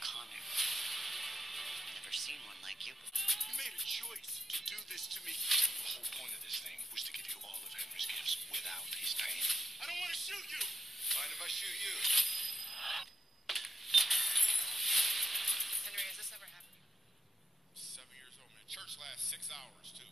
honor. Never seen one like you before. You made a choice to do this to me. The whole point of this thing was to give you all of Henry's gifts without his pain. I don't want to shoot you. Mind if I shoot you? Henry, has this ever happened? Seven years old, man. Church lasts six hours, too.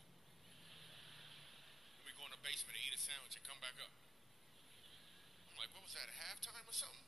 Then we go in the basement and eat a sandwich and come back up. I'm like, what was that, halftime or something?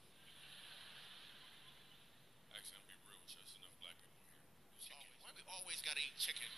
Always, always gotta eat chicken?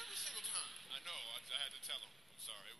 Every single time. I know. I, I had to tell them. I'm sorry.